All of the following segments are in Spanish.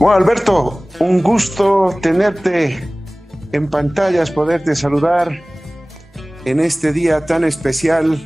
Bueno, Alberto, un gusto tenerte en pantallas, poderte saludar en este día tan especial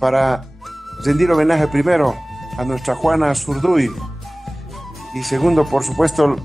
para rendir homenaje primero a nuestra Juana Zurduy y segundo, por supuesto,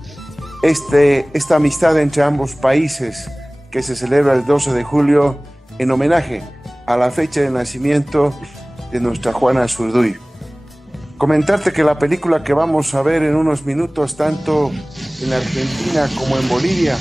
este, esta amistad entre ambos países que se celebra el 12 de julio en homenaje a la fecha de nacimiento de nuestra Juana Zurduy. Comentarte que la película que vamos a ver en unos minutos, tanto en Argentina como en Bolivia,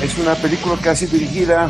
es una película que ha sido dirigida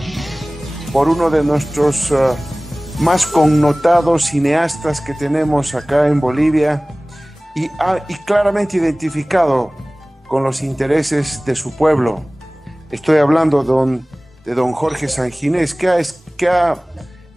por uno de nuestros uh, más connotados cineastas que tenemos acá en Bolivia y, y claramente identificado con los intereses de su pueblo. Estoy hablando don, de don Jorge Sanginés, que ha, que ha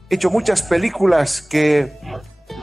hecho muchas películas que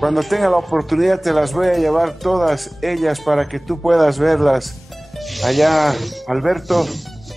cuando tenga la oportunidad te las voy a llevar todas ellas para que tú puedas verlas allá, Alberto.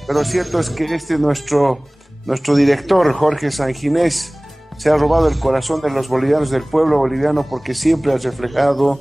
Pero cierto es que este nuestro, nuestro director, Jorge Sanginés, se ha robado el corazón de los bolivianos, del pueblo boliviano, porque siempre ha reflejado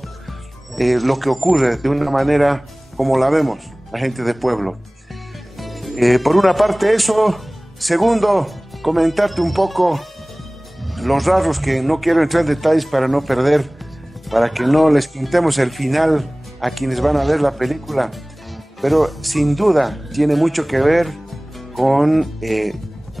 eh, lo que ocurre de una manera como la vemos, la gente de pueblo. Eh, por una parte eso, segundo, comentarte un poco los rasgos que no quiero entrar en detalles para no perder, para que no les pintemos el final a quienes van a ver la película, pero sin duda tiene mucho que ver con eh,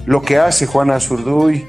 lo que hace Juana Zurduy,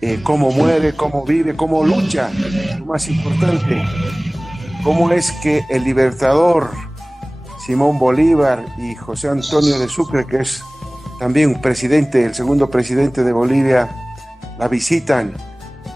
eh, cómo muere, cómo vive, cómo lucha, lo más importante, cómo es que el libertador Simón Bolívar y José Antonio de Sucre, que es también presidente, el segundo presidente de Bolivia, la visitan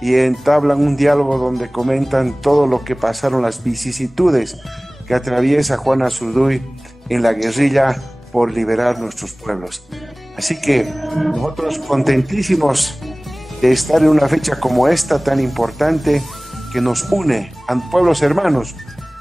y entablan un diálogo donde comentan todo lo que pasaron, las vicisitudes que atraviesa Juana Zurduy en la guerrilla por liberar nuestros pueblos. Así que nosotros contentísimos de estar en una fecha como esta tan importante que nos une a pueblos hermanos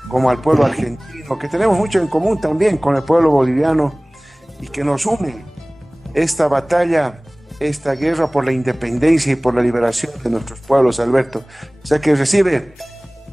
como al pueblo argentino, que tenemos mucho en común también con el pueblo boliviano y que nos une esta batalla esta guerra por la independencia y por la liberación de nuestros pueblos, Alberto. O sea que recibe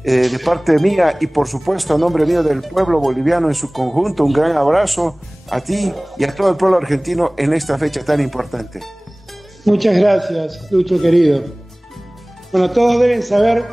eh, de parte mía y por supuesto a nombre mío del pueblo boliviano en su conjunto un gran abrazo a ti y a todo el pueblo argentino en esta fecha tan importante. Muchas gracias, Lucho querido. Bueno, todos deben saber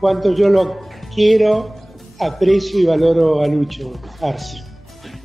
cuánto yo lo quiero, aprecio y valoro a Lucho Arce.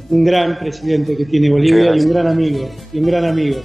Un gran presidente que tiene Bolivia y un gran amigo, y un gran amigo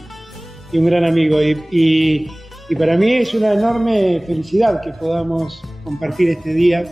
y un gran amigo. Y, para mí es una enorme felicidad que podamos compartir este día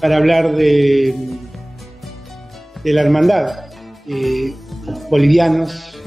para hablar de, de la hermandad, eh, bolivianos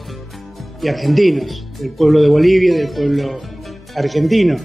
y argentinos, del pueblo de Bolivia y del pueblo argentino,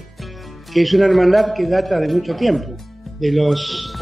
que es una hermandad que data de mucho tiempo, de los,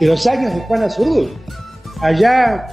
de los años de Juana Zurduy. Allá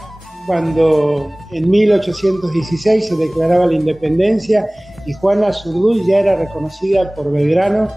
cuando en 1816 se declaraba la independencia y Juana Zurduy ya era reconocida por Belgrano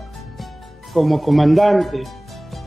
como comandante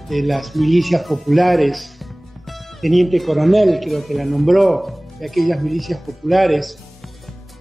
de las milicias populares, teniente coronel creo que la nombró, de aquellas milicias populares,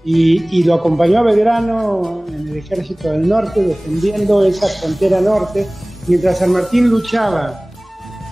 y, lo acompañó a Belgrano en el ejército del norte defendiendo esa frontera norte, mientras San Martín luchaba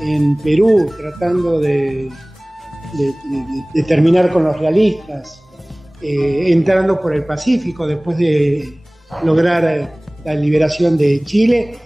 en Perú tratando de de, terminar con los realistas, eh, entrando por el Pacífico después de lograr eh, la liberación de Chile.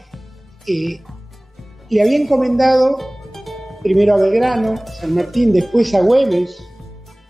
Eh, le había encomendado primero a Belgrano, San Martín, después a Güemes,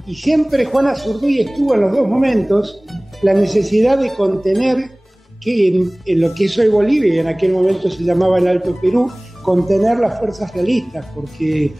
y siempre Juana Zurduy estuvo en los dos momentos la necesidad de contener que en, en, lo que es hoy Bolivia, y en aquel momento se llamaba el Alto Perú, contener las fuerzas realistas, porque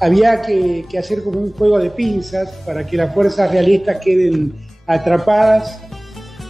había que, hacer como un juego de pinzas para que las fuerzas realistas queden atrapadas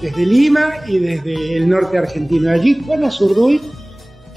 desde Lima y desde el norte argentino. Allí Juana Zurduy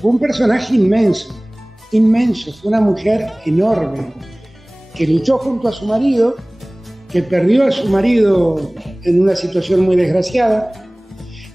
fue un personaje inmenso, inmenso, fue una mujer enorme, que luchó junto a su marido, que perdió a su marido en una situación muy desgraciada,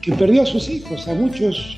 que perdió a sus hijos, a muchos,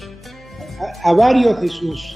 a, varios de sus,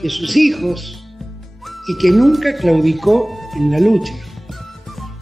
de sus hijos, y que nunca claudicó en la lucha.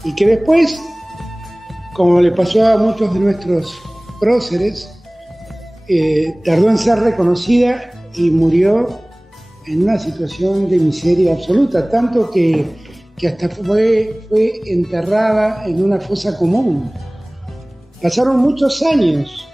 Y que después, como le pasó a muchos de nuestros próceres, eh, tardó en ser reconocida y murió en una situación de miseria absoluta, tanto que que hasta fue, fue enterrada en una fosa común. Pasaron muchos años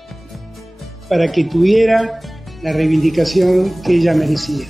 para que tuviera la reivindicación que ella merecía.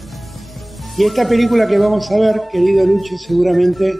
Y esta película que vamos a ver, querido Lucho, seguramente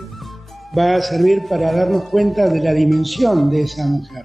va a servir para darnos cuenta de la dimensión de esa mujer,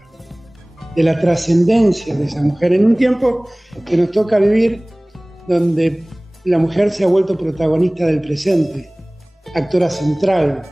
de la trascendencia de esa mujer, en un tiempo que nos toca vivir donde la mujer se ha vuelto protagonista del presente, actora central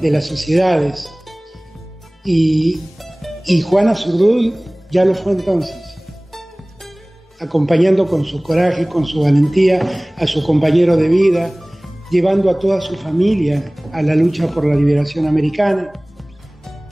de las sociedades. Y, Juana Zurduy ya lo fue entonces, acompañando con su coraje, con su valentía a su compañero de vida, llevando a toda su familia a la lucha por la liberación americana.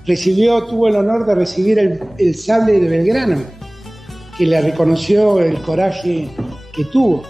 Recibió, tuvo el honor de recibir el, el sable de Belgrano, que le reconoció el coraje que tuvo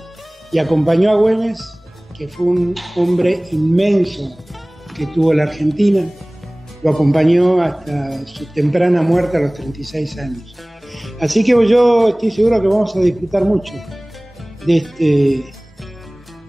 y acompañó a Güemes, que fue un hombre inmenso que tuvo la Argentina, lo acompañó hasta su temprana muerte a los 36 años. Así que yo estoy seguro que vamos a disfrutar mucho de este,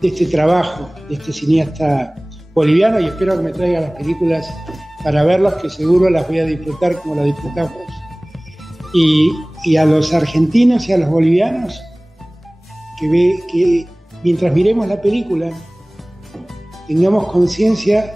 de este trabajo, de este cineasta boliviano y espero que me traiga las películas para verlas, que seguro las voy a disfrutar como las disfrutamos. Y, a los argentinos y a los bolivianos, que, ve, que mientras miremos la película tengamos conciencia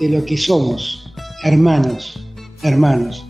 de lo que somos, hermanos, hermanos,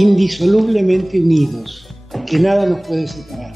indisolublemente unidos, que nada nos puede separar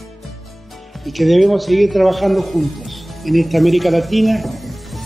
y que debemos seguir trabajando juntos en esta América Latina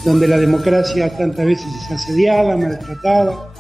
donde la democracia tantas veces es asediada, maltratada.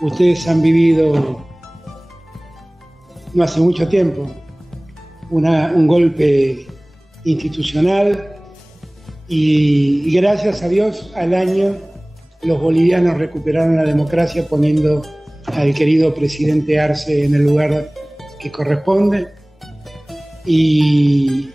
Ustedes han vivido no hace mucho tiempo un golpe institucional y, gracias a Dios al año los bolivianos recuperaron la democracia poniendo al querido presidente Arce en el lugar que corresponde y,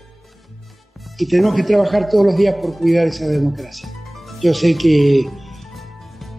tenemos que trabajar todos los días por cuidar esa democracia. Yo sé que,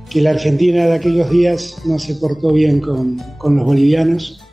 que la Argentina de aquellos días no se portó bien con, con los bolivianos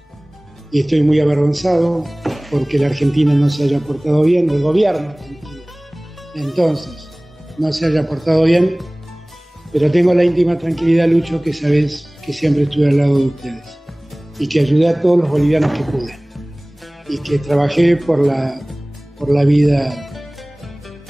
y estoy muy avergonzado porque la Argentina no se haya portado bien, el gobierno argentino entonces no se haya portado bien, pero tengo la íntima tranquilidad, Lucho, que sabes que siempre estuve al lado de ustedes y que ayudé a todos los bolivianos que pude y que trabajé por la, por la vida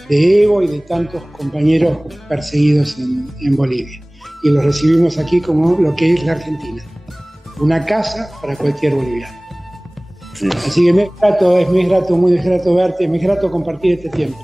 de Evo y de tantos compañeros perseguidos en, en Bolivia. Y los recibimos aquí como lo que es la Argentina, una casa para cualquier boliviano. Así que me es grato, es, muy grato, muy grato verte, me es grato compartir este tiempo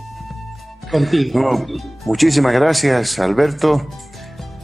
contigo. muchísimas gracias, Alberto.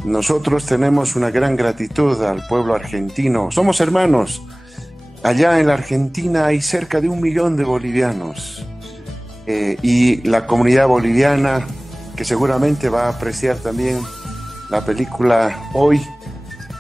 Nosotros tenemos una gran gratitud al pueblo argentino. Somos hermanos. Allá en la Argentina hay cerca de un millón de bolivianos. Eh, y la comunidad boliviana, que seguramente va a apreciar también la película hoy,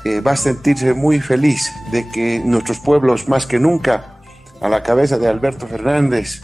eh, va a sentirse muy feliz de que nuestros pueblos, más que nunca, a la cabeza de Alberto Fernández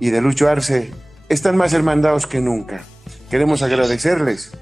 y de Lucho Arce, están más hermandados que nunca. Queremos agradecerles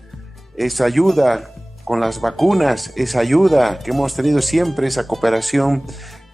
esa ayuda con las vacunas, esa ayuda que hemos tenido siempre, esa cooperación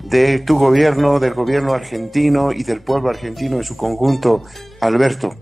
de tu gobierno, del gobierno argentino y del pueblo argentino en su conjunto, Alberto.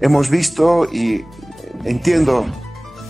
Hemos visto y entiendo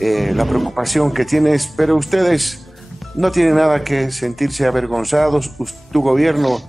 eh, la preocupación que tienes, pero ustedes no tienen nada que sentirse avergonzados. Tu gobierno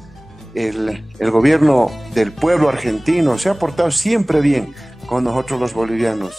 el, gobierno del pueblo argentino se ha portado siempre bien con nosotros los bolivianos.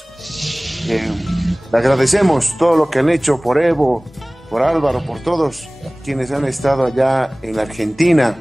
Eh, le agradecemos todo lo que han hecho por Evo, por Álvaro, por todos quienes han estado allá en Argentina.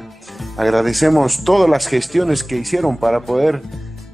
Agradecemos todas las gestiones que hicieron para poder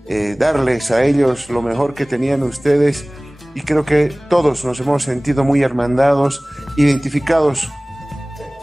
eh, darles a ellos lo mejor que tenían ustedes y creo que todos nos hemos sentido muy hermandados, identificados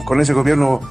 con ese gobierno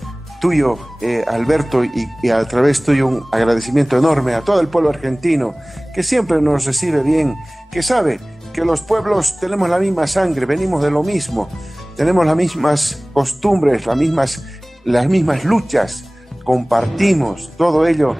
tuyo, eh, Alberto, y, a través tuyo un agradecimiento enorme a todo el pueblo argentino, que siempre nos recibe bien, que sabe los pueblos tenemos la misma sangre, venimos de lo mismo, tenemos las mismas costumbres, las mismas, las mismas luchas, compartimos todo ello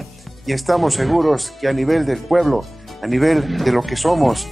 y estamos seguros que a nivel del pueblo, a nivel de lo que somos,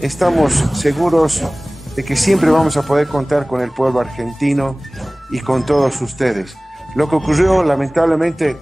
estamos seguros de que siempre vamos a poder contar con el pueblo argentino y con todos ustedes. Lo que ocurrió lamentablemente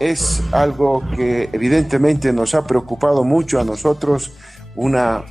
es algo que evidentemente nos ha preocupado mucho a nosotros, una,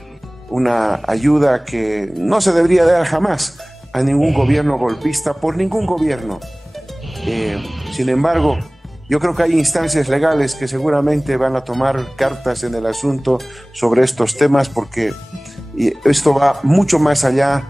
una ayuda que no se debería dar jamás a ningún gobierno golpista por ningún gobierno. Eh, sin embargo, yo creo que hay instancias legales que seguramente van a tomar cartas en el asunto sobre estos temas porque esto va mucho más allá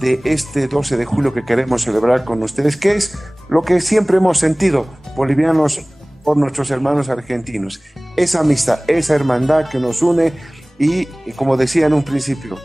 de este 12 de julio que queremos celebrar con ustedes, que es lo que siempre hemos sentido, bolivianos por nuestros hermanos argentinos. Esa amistad, esa hermandad que nos une y, como decía en un principio,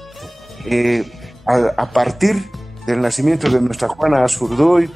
eh, a, partir del nacimiento de nuestra Juana Azurduy,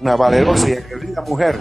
una valerosa y aguerrida mujer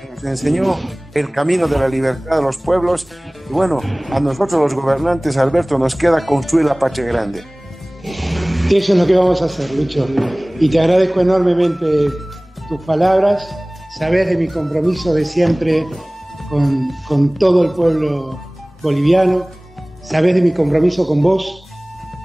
que nos enseñó el camino de la libertad de los pueblos. Y bueno, a nosotros los gobernantes, Alberto, nos queda construir la Pache Grande. Eso es lo que vamos a hacer, Lucho. Y te agradezco enormemente tus palabras. Sabes de mi compromiso de siempre con, con todo el pueblo boliviano. Sabes de mi compromiso con vos,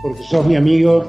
porque sos mi amigo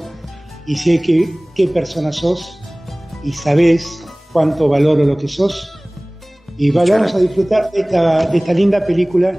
y sé que, qué persona sos y sabés cuánto valoro lo que sos. Y vamos a disfrutar de esta, de esta linda película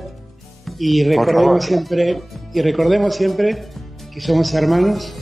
y recordemos siempre, y recordemos siempre que somos hermanos,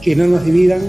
que no nos dividan,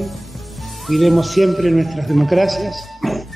cuidemos siempre nuestras democracias,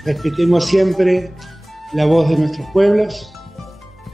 respetemos siempre la voz de nuestros pueblos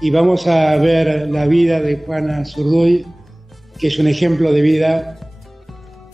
y vamos a ver la vida de Juana Zurduy, que es un ejemplo de vida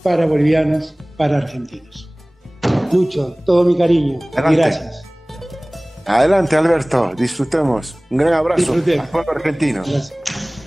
para bolivianos, para argentinos. Mucho, todo mi cariño. y gracias. Adelante, Alberto, disfrutemos. Un gran abrazo al pueblo argentino.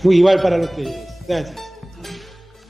Muy igual para los que. Gracias.